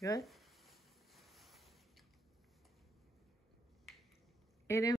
Good? It